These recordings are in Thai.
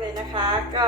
เลยนะคะ ก็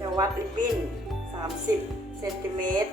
จะวัดริบบิ้น 30เซนติเมตร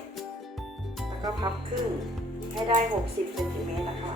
แล้วก็พับครึ่งให้ได้ 60เซนติเมตรนะคะ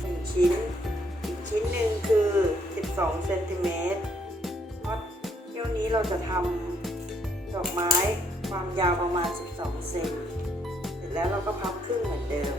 หนึ่งชิ้น อีกชิ้นหนึ่งคือ 12เซนติเมตรเพราะเที่ยวนี้เราจะทำดอกไม้ความยาวประมาณ 12 เซนเสร็จแล้วเราก็พับครึ่งเหมือนเดิม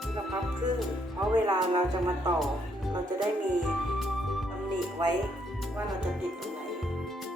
ที่เราพับครึ่ง เพราะเวลาเราจะมาต่อ เราจะได้มี ไว้ว่าเราจะติดตรงไหน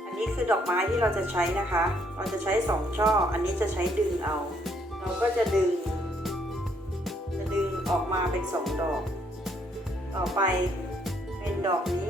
อันนี้คือดอกไม้ที่เราจะใช้นะคะ เราจะใช้สองช่อ อันนี้จะใช้ดึงเอา เราก็จะดึง จะดึงออกมาเป็นสองดอก ต่อไปเป็นดอกนี้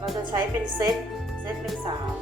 เราจะใช้เป็นเซต เซตเป็นสาม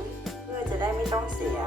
เพื่อจะได้ไม่ต้องเสีย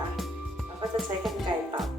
เราก็จะใช้กรรไกรตัด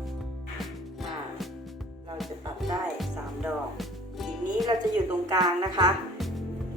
เราจะตัดได้3ดอกอีนี้เราจะอยู่ตรงกลางนะคะ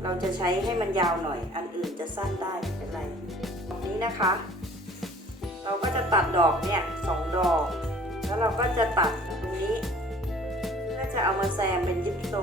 เราจะใช้ให้มันยาวหน่อย อันอื่นจะสั้นได้ไม่เป็นไร ตรงนี้นะคะ เราก็จะตัดดอกเนี่ยสองดอก แล้วเราก็จะตัดตรงนี้เพื่อจะเอามาแซมเป็นยิปโซ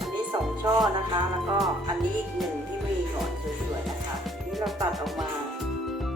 อันนี้สองช่อนะคะ แล้วก็อันนี้อีกหนึ่งที่มีหงอนสวยๆนะคะ นี้เราตัดออกมา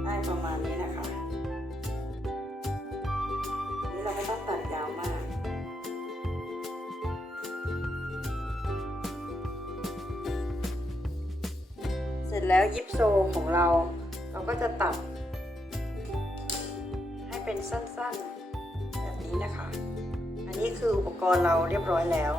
ได้ประมาณนี้นะคะนนี้เราไม่ต้องตัดยาวมาก แล้วยิปโซของเรา เราก็จะตัด ให้เป็นสั้นๆ แบบนี้นะคะ อันนี้คืออุปกรณ์เราเรียบร้อยแล้ว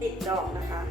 ติดดอกนะคะ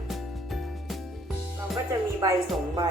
เราก็จะมีใบสองใบ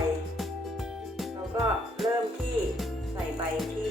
เราก็เริ่มที่ใส่ใบที่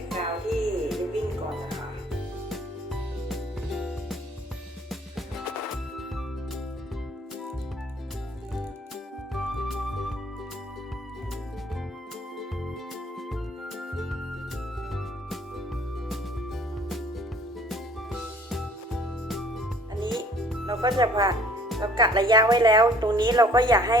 เราก็จะผักเรากะระยะไว้แล้ว ตรงนี้เราก็อย่าให้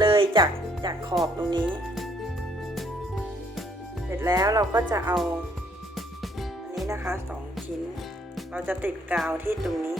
เลยจากจากขอบตรงนี้ เสร็จแล้วเราก็จะเอาอันนี้นะคะสองชิ้น เราจะติดกาวที่ตรงนี้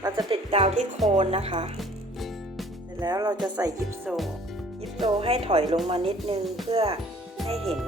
เราจะติดกาวที่โคนนะคะ เสร็จแล้วเราจะใส่ยิปโซยิปโซให้ถอยลงมานิดนึงเพื่อให้เห็น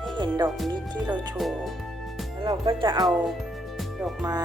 ให้เห็นดอกนี้ที่เราโชว์ แล้วเราก็จะเอา ดอกไม้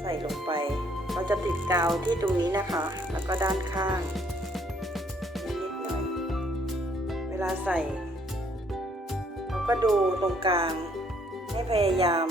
ใส่ลงไป เราจะติดกาวที่ตรงนี้นะคะ แล้วก็ด้านข้างนิดหน่อย เวลาใส่ เราก็ดูตรงกลาง ให้พยายาม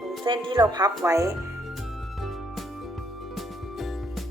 ตรงเส้นที่เราพับไว้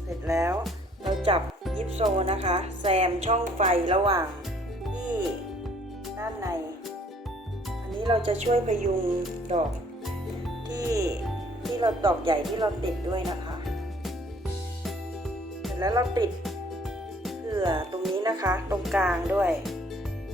เสร็จแล้วเราจับยิปโซนะคะ แซมช่องไฟระหว่างที่ด้านใน อันนี้เราจะช่วยพยุงดอกที่ เราดอกใหญ่ที่เราติดด้วยนะคะ เสร็จแล้วเราติดเผื่อตรงนี้นะคะ ตรงกลางด้วย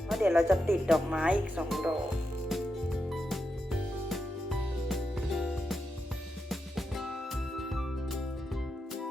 เพราะเดี๋ยวเราจะติดดอกไม้อีกสองดอก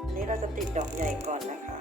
อันนี้เราจะติดดอกใหญ่ก่อนนะคะ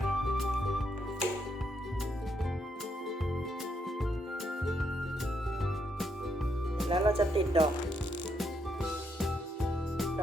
แล้วเราจะติดดอก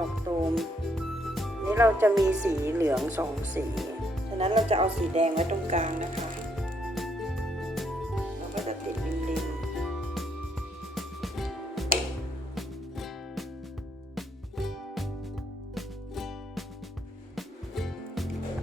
อกตูมนี่เราจะมีสีเหลืองสองสี ฉะนั้นเราจะเอาสีแดงไว้ตรงกลางนะคะเราก็จะติดริมริม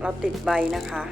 เราติดใบนะคะ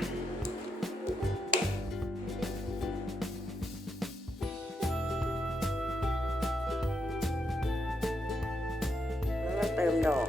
แล้วเราเติมดอก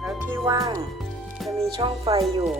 แล้วที่ว่างจะมีช่องไฟอยู่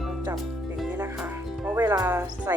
เราจับอย่างนี้นะคะ เพราะเวลาใส่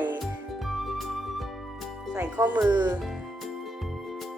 ใส่ข้อมือ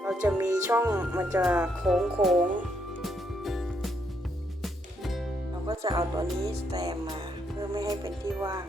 เราจะมีช่องมันจะโค้งโค้งเราก็จะเอาตัวนี้แซมมาเพื่อไม่ให้เป็นที่ว่าง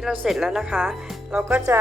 นี้เราเสร็จแล้วนะคะ เราก็จะ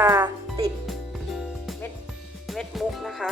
ติดเม็ดเม็ดมุกนะคะ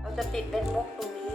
เราจะติดเป็นมุกตรงนี้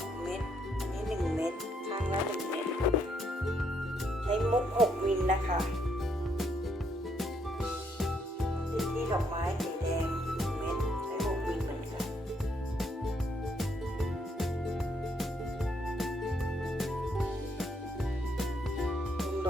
สองเม็ดอันนี้หนึ่งเม็ดข้างละหนึ่งเม็ดใช้มุกหกมิลนะคะติดที่ดอกไม้สีแดง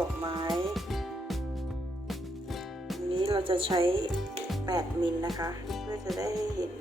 ดอกไม้อันนี้เราจะใช้ 8 มิลนะคะ เพื่อจะได้เห็น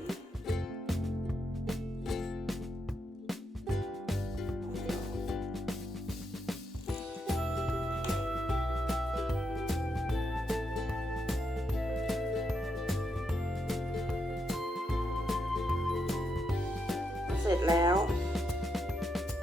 เสร็จแล้ว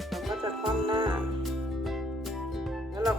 เราก็จะคว่ำหน้า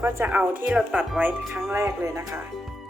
ก็จะเอาที่เราตัดไว้ครั้งแรกเลยนะคะ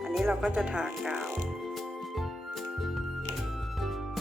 อันนี้เราก็จะทากาว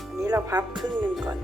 อันนี้เราพับครึ่งหนึ่งก่อน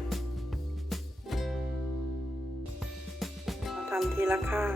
เราทำทีละข้าง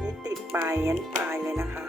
นี่ติดปลายยันปลายเลยนะคะ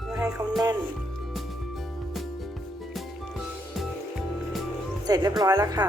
เพื่อให้เขาแน่น เสร็จเรียบร้อยแล้วค่ะ